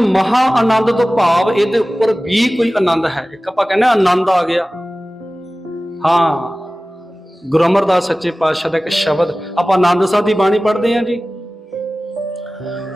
ਮਹਾ ਆਨੰਦ ਤੋਂ ਭਾਵ ਇਹਦੇ ਉੱਪਰ ਵੀ ਕੋਈ ਆਨੰਦ ਹੈ। ਇੱਕ ਆਪਾਂ ਕਹਿੰਦੇ ਆਨੰਦ ਆ ਗਿਆ। ਹਾਂ, ਗੁਰੂ ਅਮਰਦਾਸ ਸੱਚੇ ਪਾਤਸ਼ਾਹ ਦਾ ਇੱਕ ਸ਼ਬਦ, ਆਪਾਂ ਆਨੰਦ ਸਾਹਿਬ ਦੀ ਬਾਣੀ ਪੜ੍ਹਦੇ ਹਾਂ ਜੀ।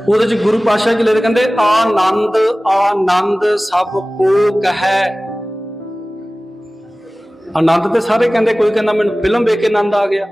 ਉਹਦੇ ਚ ਗੁਰੂ ਪਾਤਸ਼ਾਹ ਜੀ ਲਿਖਦੇ ਕਹਿੰਦੇ, ਆਨੰਦ ਆਨੰਦ ਸਭ ਕੋ ਕਹੈ। ਆਨੰਦ ਤੇ ਸਾਰੇ ਕਹਿੰਦੇ, ਕੋਈ ਕਹਿੰਦਾ ਮੈਨੂੰ ਫਿਲਮ ਵੇਖ ਕੇ ਆਨੰਦ ਆ ਗਿਆ।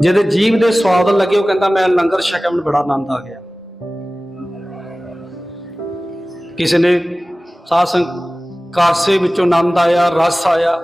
ਜਿਹਦੇ ਜੀਵ ਦੇ ਸਵਾਦ ਲੱਗੇ ਉਹ ਕਹਿੰਦਾ, ਮੈਂ ਲੰਗਰ ਛਕਿਆ, ਮੈਨੂੰ ਬੜਾ ਆਨੰਦ ਆ ਗਿਆ। ਕਿਸੇ ਨੇ ਸਾਧ ਸੰਗ ਕਾਸੇ ਵਿੱਚੋਂ ਆਨੰਦ ਆਇਆ, ਰਸ ਆਇਆ।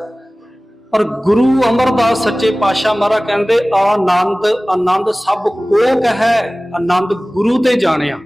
ਪਰ ਗੁਰੂ ਅਮਰਦਾਸ ਸੱਚੇ ਪਾਤਸ਼ਾਹ ਮਹਾਰਾਜ ਕਹਿੰਦੇ, ਆਨੰਦ ਆਨੰਦ ਸਭ ਕੋ ਕਹੈ, ਆਨੰਦ ਗੁਰੂ ਤੇ ਜਾਣਿਆ।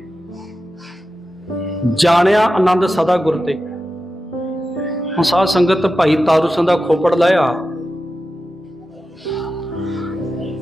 ਜਾਣਿਆ ਆਨੰਦ ਸਦਾ ਗੁਰ ਤੇ। ਹੁਣ ਸਾਧ ਸੰਗਤ ਭਾਈ ਤਾਰੂ ਸਿੰਘ ਦਾ ਖੋਪੜ ਲਾਇਆ।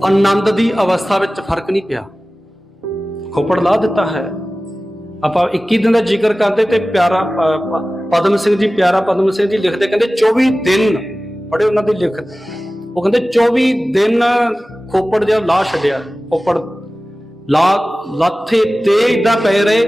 ਆਨੰਦ ਦੀ ਅਵਸਥਾ ਵਿੱਚ ਫ਼ਰਕ ਨਹੀਂ ਪਿਆ। ਖੋਪੜ ਲਾ ਦਿੱਤਾ ਹੈ। ਆਪਾਂ 21 ਦਿਨ ਦਾ ਜ਼ਿਕਰ ਕਰਦੇ ਤੇ ਪਿਆਰਾ ਪਦਮ ਸਿੰਘ ਜੀ, ਪਿਆਰਾ ਪਦਮ ਸਿੰਘ ਜੀ ਲਿਖਦੇ ਕਹਿੰਦੇ 24 ਦਿਨ, ਬੜੇ ਉਹਨਾਂ ਦੀ ਲਿਖਤ ਉਹ ਕਹਿੰਦੇ 24 ਦਿਨ ਖੋਪੜ ਜਿਹਾ ਲਾ ਛੱਡਿਆ, ਖੋਪੜ, ਲਾ, ਲਾਥੇ ਤੇ ਇਦਾਂ ਪਏ ਰਹੇ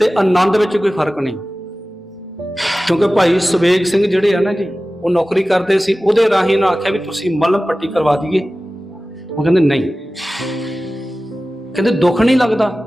ਤੇ ਆਨੰਦ ਵਿੱਚ ਕੋਈ ਫ਼ਰਕ ਨਹੀਂ। ਕਿਉਂਕਿ ਭਾਈ ਸੁਵੇਗ ਸਿੰਘ ਜਿਹੜੇ ਆ ਨਾ ਜੀ, ਉਹ ਨੌਕਰੀ ਕਰਦੇ ਸੀ, ਉਹਦੇ ਰਾਹੀਂ ਨਾ ਆਖਿਆ ਵੀ ਤੁਸੀਂ ਮਲਮ ਪੱਟੀ ਕਰਵਾ ਦਈਏ। ਉਹ ਕਹਿੰਦੇ ਨਹੀਂ। ਕਹਿੰਦੇ ਦੁੱਖ ਨਹੀਂ ਲੱਗਦਾ।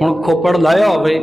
ਹੁਣ ਖੋਪੜ ਲਾਇਆ ਹੋਵੇ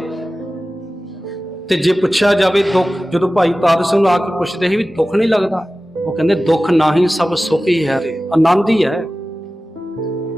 ਤੇ ਜੇ ਪੁੱਛਿਆ ਜਾਵੇ ਦੁੱਖ, ਜਦੋਂ ਭਾਈ ਤਾਰ ਸਿੰਘ ਨੂੰ ਆ ਕੇ ਪੁੱਛਦੇ ਸੀ ਵੀ ਦੁੱਖ ਨਹੀਂ ਲੱਗਦਾ, ਉਹ ਕਹਿੰਦੇ ਦੁੱਖ ਨਹੀਂ ਸਭ ਸੁਖ ਹੀ ਹੈ ਰੇ, ਆਨੰਦ ਹੀ ਹੈ।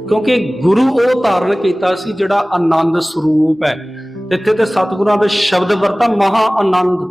ਕਿਉਂਕਿ ਗੁਰੂ ਉਹ ਧਾਰਨ ਕੀਤਾ ਸੀ ਜਿਹੜਾ ਆਨੰਦ ਸਰੂਪ ਹੈ। ਇੱਥੇ ਤੇ ਸਤਿਗੁਰਾਂ ਦੇ ਸ਼ਬਦ ਵਰਤਾ ਮਹਾ ਆਨੰਦ।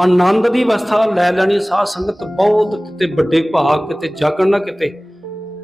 ਆਨੰਦ ਦੀ ਅਵਸਥਾ ਲੈ ਲੈਣੀ ਸਾਧ ਸੰਗਤ ਬਹੁਤ, ਕਿਤੇ ਵੱਡੇ ਭਾਗ, ਕਿਤੇ ਜਾਗਣ ਨਾ ਕਿਤੇ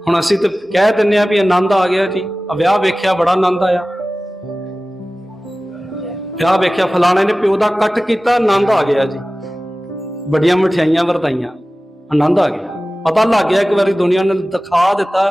ਹੁਣ ਅਸੀਂ ਤੇ ਕਹਿ ਦਿੰਨੇ ਆ ਵੀ ਆਨੰਦ ਆ ਗਿਆ ਜੀ। ਆ ਵਿਆਹ ਵੇਖਿਆ ਬੜਾ ਆਨੰਦ ਆਇਆ। ਵਿਆਹ ਵੇਖਿਆ ਫਲਾਣੇ ਨੇ ਪਿਓ ਦਾ ਕੱਟ ਕੀਤਾ, ਆਨੰਦ ਆ ਗਿਆ ਜੀ। ਵੱਡੀਆਂ ਮਠਿਆਈਆਂ ਵਰਤਾਈਆਂ, ਆਨੰਦ ਆ ਗਿਆ। ਪਤਾ ਲੱਗ ਗਿਆ ਇੱਕ ਵਾਰੀ ਦੁਨੀਆ ਨੇ ਦਿਖਾ ਦਿੱਤਾ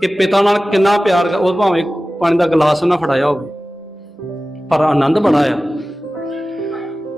ਕਿ ਪਿਤਾ ਨਾਲ ਕਿੰਨਾ ਪਿਆਰ ਉਹ ਭਾਵੇਂ ਪਾਣੀ ਦਾ ਗਲਾਸ ਨਾ ਫੜਾਇਆ ਹੋਵੇ, ਪਰ ਆਨੰਦ ਬੜਾ ਆ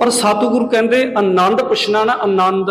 ਪਰ ਸਤਿਗੁਰੂ ਕਹਿੰਦੇ, ਆਨੰਦ ਪੁੱਛਣਾ ਨਾ ਆਨੰਦ।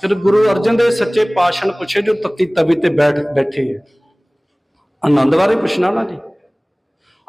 ਫਿਰ ਗੁਰੂ ਅਰਜਨ ਦੇ ਸੱਚੇ ਪਾਸ਼ਣ ਪੁੱਛੇ ਜੋ ਤਤੀ ਤਵੀ ਤੇ ਬੈਠ ਬੈਠੇ ਹੈ। ਆਨੰਦ ਬਾਰੇ ਪੁੱਛਣਾ ਨਾ ਜੀ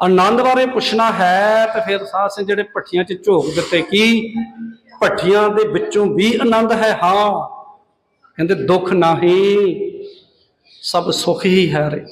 ਆਨੰਦ ਬਾਰੇ ਪੁੱਛਣਾ ਹੈ ਤੇ ਫਿਰ ਸਾਧ ਸਿੰਘ ਜਿਹੜੇ ਭੱਠੀਆਂ 'ਚ ਝੋਕ ਦਿੱਤੇ ਕੀ? ਭੱਠੀਆਂ ਦੇ ਵਿੱਚੋਂ ਵੀ ਆਨੰਦ ਹੈ, ਹਾਂ। ਕਹਿੰਦੇ ਦੁੱਖ ਨਹੀਂ, ਸਭ ਸੁਖ ਹੀ ਹੈ ਰੇ।